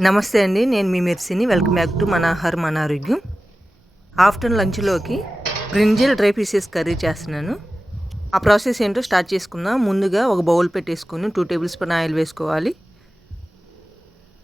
నమస్తే అండి నేను మీ మెర్సీని. వెల్కమ్ బ్యాక్ టు మన ఆహారం మన ఆరోగ్యం ఆఫ్టర్నూన్ లంచ్లోకి బ్రింజల్ డ్రై పీసెస్ కర్రీ చేస్తున్నాను. ఆ ప్రాసెస్ ఏంటో స్టార్ట్ చేసుకుందాం. ముందుగా ఒక బౌల్ పెట్టేసుకుని టూ టేబుల్ స్పూన్ ఆయిల్ వేసుకోవాలి.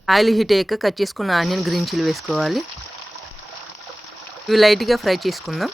ఆయిల్ హీట్ అయ్యాక కట్ చేసుకున్న ఆనియన్ గ్రీన్ చిల్లీ వేసుకోవాలి. ఇవి లైట్గా ఫ్రై చేసుకుందాం.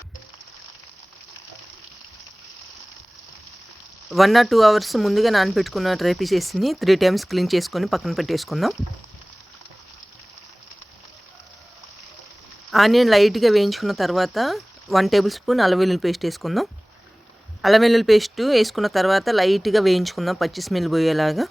వన్ ఆర్ టూ అవర్స్ ముందుగా నానబెట్టుకున్న డ్రై పీసెస్ని త్రీ టైమ్స్ క్లీన్ చేసుకొని పక్కన పెట్టేసుకుందాం. ఆనియన్ లైట్గా వేయించుకున్న తర్వాత వన్ టేబుల్ స్పూన్ అల్లం వెల్లుల్లి పేస్ట్ వేసుకుందాం. అల్లం వెల్లుల్లి పేస్ట్ వేసుకున్న తర్వాత లైట్గా వేయించుకుందాం పచ్చి స్మెల్ పోయేలాగా.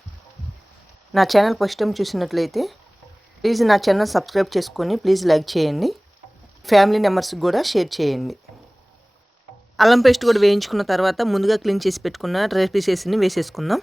నా ఛానల్ ఫస్ట్ టైం చూసినట్లయితే ప్లీజ్ నా ఛానల్ సబ్స్క్రైబ్ చేసుకొని ప్లీజ్ లైక్ చేయండి. ఫ్యామిలీ మెంబర్స్కి కూడా షేర్ చేయండి. అల్లం పేస్ట్ కూడా వేయించుకున్న తర్వాత ముందుగా క్లీన్ చేసి పెట్టుకున్న డ్రై పీసెస్ని వేసేసుకుందాం.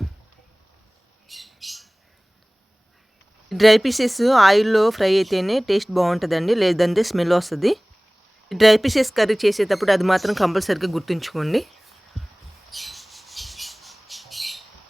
డ్రై పీసెస్ ఆయిల్లో ఫ్రై అయితేనే టేస్ట్ బాగుంటుందండి లేదంటే స్మెల్ వస్తుంది. డ్రై పీసెస్ కర్రీ చేసేటప్పుడు అది మాత్రం కంపల్సరీగా గుర్తుంచుకోండి.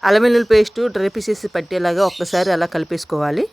అల్లం వెల్లుల్లి పేస్ట్ డ్రై పీసెస్ పట్టేలాగా ఒక్కసారి అలా కలిపేసుకోవాలి.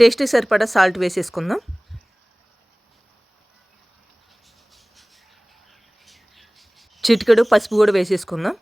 టేస్ట్ సరిపడా సాల్ట్ వేసేసుకుందాం. చిటికెడు పసుపు కూడా వేసేసుకుందాం.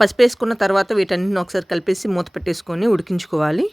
పసుపు వేసుకున్న తర్వాత వీటన్నిటిని ఒకసారి కలిపేసి మూత పెట్టేసుకొని ఉడికించుకోవాలి.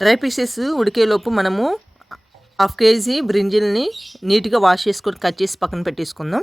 డ్రై పీసెస్ ఉడికేలోపు మనము హాఫ్ కేజీ బ్రింజిల్ని నీట్గా వాష్ చేసుకొని కట్ చేసి పక్కన పెట్టేసుకుందాం.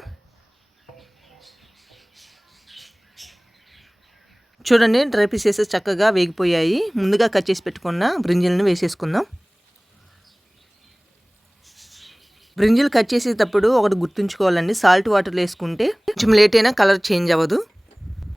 చూడండి డ్రై పీసెస్ చక్కగా వేగిపోయాయి. ముందుగా కట్ చేసి పెట్టుకున్న బ్రింజిల్ని వేసేసుకుందాం. బ్రింజిల్ కట్ చేసేటప్పుడు ఒకటి గుర్తుంచుకోవాలండి. సాల్ట్ వాటర్ వేసుకుంటే కొంచెం లేట్ అయినా కలర్ చేంజ్ అవ్వదు.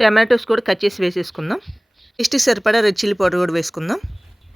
టమాటోస్ కూడా కట్ చేసి వేసేసుకుందాం. టేస్ట్ సరిపడా రెడ్ చిల్లీ పౌడర్ కూడా వేసుకుందాం.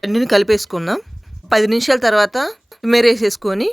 అన్నీ కలిపేసుకుందాం. పది నిమిషాల తర్వాత మీరు వేసేసుకొని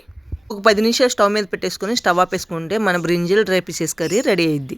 ఒక పది నిమిషాలు స్టవ్ మీద పెట్టేసుకొని స్టవ్ ఆపేసుకుంటే మన brinjal dry pieces curry ready అయింది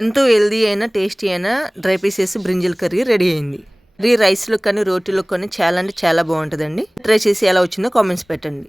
ఎంతో హెల్దీ అయినా టేస్టీ అయినా dry pieces brinjal curry ready అయింది రీ రైస్లో కానీ రోటీలో కానీ చాలా అంటే చాలా బాగుంటుందండి. ట్రై చేసి ఎలా వచ్చిందో కామెంట్స్ పెట్టండి.